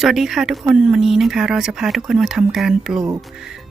สวัสดีค่ะทุกคนวันนี้นะคะ เราจะพาทุกคนมาทำการปลูก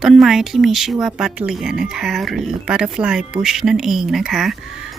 ต้นไม้ที่มีชื่อว่าบัตเลียนะคะ หรือ butterfly bush นั่นเองนะคะ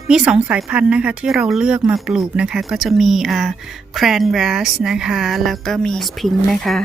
มีสองสายพันธุ์นะคะที่เราเลือกมาปลูกนะคะ ก็จะมีอ่า cranberries นะคะ แล้วก็มี pink นะคะ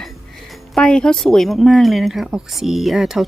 ใบเขาสวยมากๆเลยนะคะ ออกสี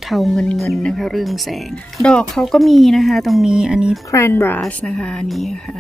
เทาๆเงินๆนะคะ เรืองแสง ดอกเขาก็มีนะคะ ตรงนี้อันนี้ cranberries นะคะอันนี้ค่ะ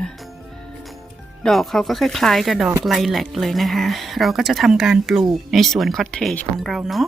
ดอกเขาก็คล้ายๆกับดอกไลแลกเลยนะคะ เราก็จะทำการปลูกในสวนคอตเทจของเราเนาะ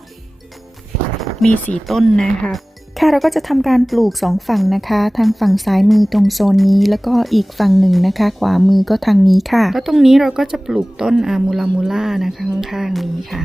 มีสีต้นนะคะค่ะเราก็จะทำการปลูกสองฝั่งนะคะ ทางฝั่งซ้ายมือตรงโซนนี้ แล้วก็อีกฝั่งหนึ่งนะคะ ขวามือก็ทางนี้ค่ะ ก็ตรงนี้เราก็จะปลูกต้นอามูลามูล่านะคะข้างๆนี้ค่ะ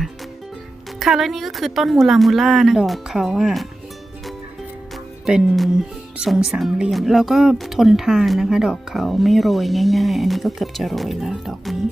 ค่ะแล้วนี่ก็คือต้นมูลามูล่านะดอกเขาอะเป็น ทรงสามเหลี่ยม แล้วก็ทนทานนะคะ ดอกเขาไม่โรยง่าย ๆ อันนี้ก็เกือบจะโรยแล้วดอกนี้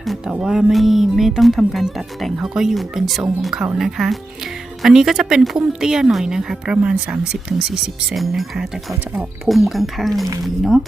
ค่ะแต่ว่าไม่ไม่ต้องทำการตัดแต่งเขาก็อยู่เป็นทรงของเขานะคะ อันนี้ก็จะเป็นพุ่มเตี้ยหน่อยนะคะ ประมาณ 30-40 เซนนะคะ แต่เขาจะออกพุ่มข้างๆอย่างนี้เนาะ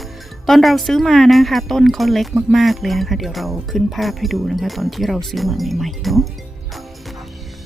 ตอนเราซื้อมานะคะ ต้นเขาเล็กมากๆเลยนะคะ เดี๋ยวเราขึ้นภาพให้ดูนะคะ ตอนที่เราซื้อมาใหม่ๆเนาะ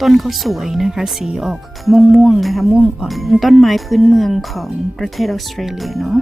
ต้นเขาสวยนะคะ สีออกม่วงม่วงๆนะคะ ม่วงอ่อน ต้นไม้พื้นเมืองของประเทศออสเตรเลียเนาะ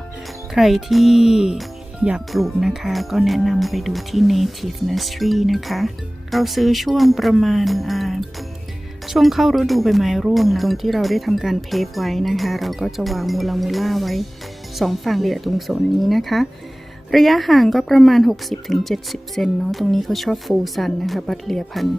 ใครที่อยากปลูกนะคะ ก็แนะนำไปดูที่ Native Nursery นะคะ เราซื้อช่วงประมาณอ่าช่วงเข้าฤดูใบไม้ร่วงนะตรงที่เราได้ทำการเพฟไว้นะคะ เราก็จะวางมูลามูล่าไว้สองฝั่งเหลี่ยตรงโซนนี้นะคะ ระยะห่างก็ประมาณ 60-70 เซนเนาะตรงนี้เขาชอบฟูซันนะคะ บัตเลียพันธุ์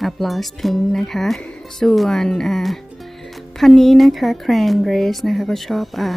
อ่า blast pink นะคะ ส่วนอ่าพันนี้นะคะ cran race นะคะ ก็ชอบอ่า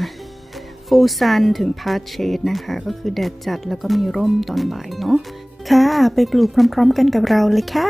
full sun ถึง part shade นะคะ ก็คือแดดจัดแล้วก็มีร่มตอนบ่ายเนาะค่ะ ไปปลูกพร้อมๆกันกับเราเลยค่ะ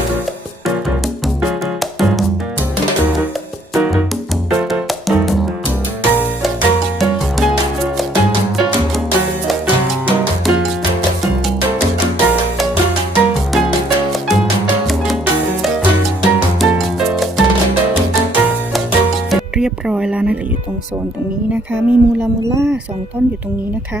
ตรงโซนตรงนี้นะคะ มีมูลามูล่าสองต้นอยู่ตรงนี้นะคะ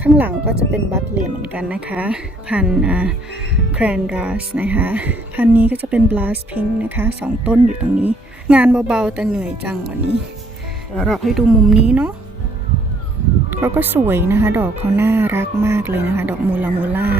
ข้างหลังก็จะเป็นบัตเลียเหมือนกันนะคะ พันอ่าแครนดัสนะคะ พันนี้ก็จะเป็นบลัสพิงค์นะคะสองต้นอยู่ตรงนี้ งานเบาๆ แต่เหนื่อยจังวันนี้เดี๋ยวเราให้ดูมุมนี้เนาะเขาก็สวยนะคะ ดอกเขาน่ารักมากเลยนะคะ ดอกมูลามูล่า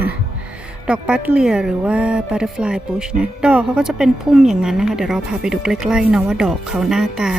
ดอกปัตเลียหรือว่า butterfly bush นะ ดอกเขาก็จะเป็นพุ่มอย่างนั้นนะคะ เดี๋ยวเราพาไปดูใกล้ๆเนาะว่าดอกเขาหน้าตา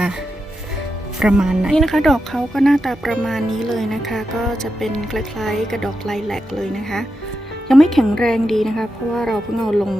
ประมาณไหนนี่นะคะ ดอกเขาก็หน้าตาประมาณนี้เลยนะคะ ก็จะเป็นคล้ายๆกับดอกไลแลกเลยนะคะ ยังไม่แข็งแรงดีนะคะ เพราะว่าเราเพิ่งเอาลง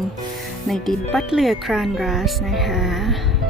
ในดินบัตเลียครานรัสนะคะ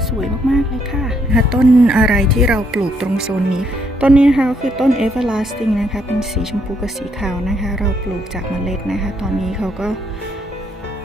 สวยมากๆเลยค่ะนะคะต้นอะไรที่เราปลูกตรงโซนนี้ ต้นนี้นะคะก็คือต้น everlasting นะคะ เป็นสีชมพูกับสีขาวนะคะ เราปลูกจากเมล็ดนะคะ ตอนนี้เขาก็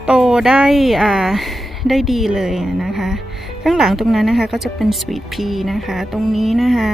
โตได้อ่า ได้ดีเลยนะคะ ข้างหลังตรงนั้นนะคะก็จะเป็น sweet pea นะคะ ตรงนี้นะคะ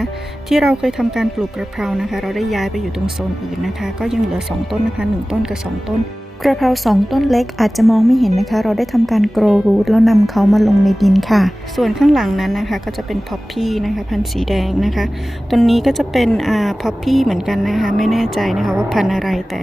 ที่เราเคยทำการปลูกกระเพรานะคะ เราได้ย้ายไปอยู่ตรงโซนอื่นนะคะ ก็ยังเหลือ 2 ต้นนะคะ 1 ต้นกับ 2 ต้นกระเพราสองต้นเล็กอาจจะมองไม่เห็นนะคะ เราได้ทำการโกรรูทแล้วนำเขามาลงในดินค่ะ ส่วนข้างหลังนั้นนะคะ ก็จะเป็นพ็อปปี้นะคะ พันธุ์สีแดงนะคะต้นนี้ก็จะเป็นอ่าพ็อปปี้เหมือนกันนะคะ ไม่แน่ใจนะคะว่าพันธุ์อะไรแต่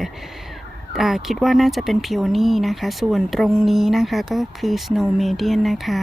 คิดว่าน่าจะเป็นพิโอนี่นะคะ ส่วนตรงนี้นะคะก็คือ snow median นะคะ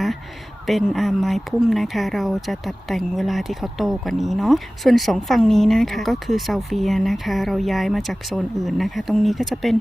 เป็นอ่าไม้พุ่มนะคะ เราจะตัดแต่งเวลาที่เขาโตกว่านี้เนาะ ส่วนสองฝั่งนี้นะคะก็คือซาเฟียนะคะ เราย้ายมาจากโซนอื่นนะคะ ตรงนี้ก็จะเป็น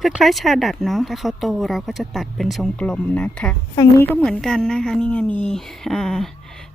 คล้ายๆชาดัดเนาะ ถ้าเขาโตเราก็จะตัดเป็นทรงกลมนะคะ ฝั่งนี้ก็เหมือนกันนะคะ นี่ไงมีอ่า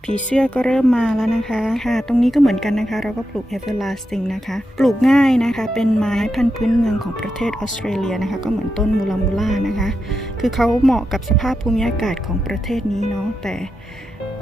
ผีเสื้อก็เริ่มมาแล้วนะคะค่ะ ตรงนี้ก็เหมือนกันนะคะ เราก็ปลูก everlasting นะคะ ปลูกง่ายนะคะ เป็นไม้พันธุ์พื้นเมืองของประเทศออสเตรเลียนะคะ ก็เหมือนต้นมูลามูล่านะคะ คือเขาเหมาะกับสภาพภูมิอากาศของประเทศนี้เนาะแต่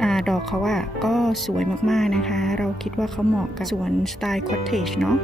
อดอกเขาอะก็สวยมากๆนะคะ เราคิดว่าเขาเหมาะกับสวนสไตล์คอตเทจเนาะ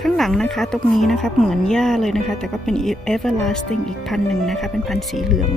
ข้างหลังนะคะ ตรงนี้นะคะเหมือนหญ้าเลยนะคะ แต่ก็เป็น everlasting อีกพันหนึ่งนะคะ เป็นพันสีเหลือง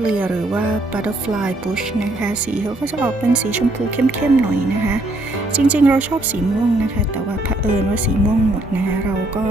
เลียหรือว่า butterfly bush นะคะ สีเขาก็จะออกเป็นสีชมพูเข้มๆหน่อยนะคะ จริงๆเราชอบสีม่วงนะคะ แต่ว่าเผอิญว่าสีม่วงหมดนะคะ เราก็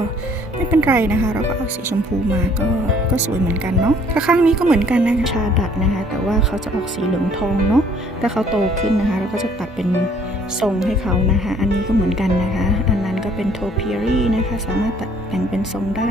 ไม่เป็นไรนะคะ เราก็เอาสีชมพูมาก็ก็สวยเหมือนกันเนาะข้างนี้ก็เหมือนกันนะคะชาดัดนะคะ แต่ว่าเขาจะออกสีเหลืองทองเนาะถ้าเขาโตขึ้นนะคะ เราก็จะตัดเป็นทรงให้เขานะคะ อันนี้ก็เหมือนกันนะคะ อันนั้นก็เป็นโทเพียรี่นะคะ สามารถตัดแต่งเป็นทรงได้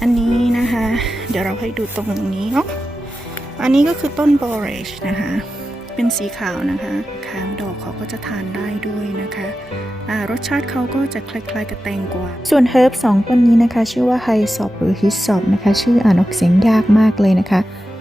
อันนี้นะคะ เดี๋ยวเราให้ดูตรงนี้เนาะ อันนี้ก็คือต้นบอเรชนะคะ เป็นสีขาวนะคะขางดอกเขาก็จะทานได้ด้วยนะคะอ่ารสชาติเขาก็จะคล้ายๆกับแตงกวา ส่วนเฮิร์บสองต้นนี้นะคะ ชื่อว่าไฮซอบหรือฮิสซอบนะคะ ชื่ออ่านออกเสียงยากมากเลยนะคะ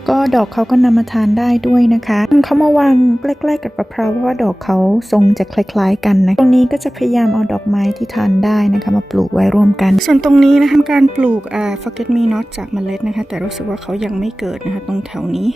ก็ดอกเขาก็นำมาทานได้ด้วยนะคะเขามาวางใกล้ๆกับมะพร้าวเพราะว่าดอกเขาทรงจะคล้าย ๆ กันนะตรงนี้ก็จะพยายามเอาดอกไม้ที่ทานได้นะคะ มาปลูกไว้ร่วมกัน ส่วนตรงนี้นะคะการปลูกอ่า forget me not จากเมล็ดนะคะ แต่รู้สึกว่าเขายังไม่เกิดนะคะ ตรงแถวนี้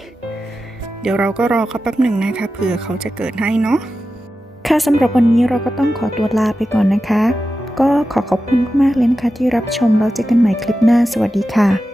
เดี๋ยวเราก็รอเขาแป๊บหนึ่งนะคะเผื่อเขาจะเกิดให้เนาะค่ะสำหรับวันนี้เราก็ต้องขอตัวลาไปก่อนนะคะ ก็ขอขอบคุณมากๆเลยนะคะที่รับชมเราเจอกันใหม่คลิปหน้าสวัสดีค่ะ